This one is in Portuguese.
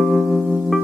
Música